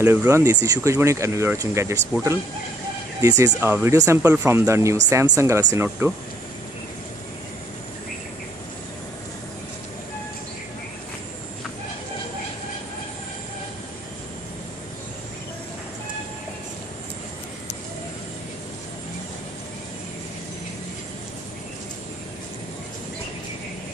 Hello everyone, this is Shukesh Bonik and we are watching Gadgets Portal. This is a video sample from the new Samsung Galaxy Note 2.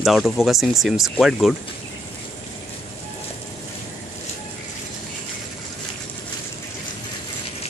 The autofocusing seems quite good.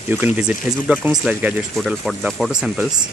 You can visit facebook.com slash gadgets portal for the photo samples.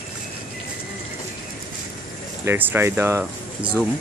Let's try the zoom.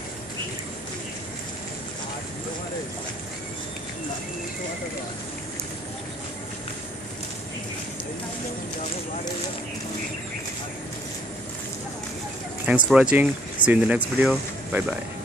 Thanks for watching. See you in the next video. Bye bye.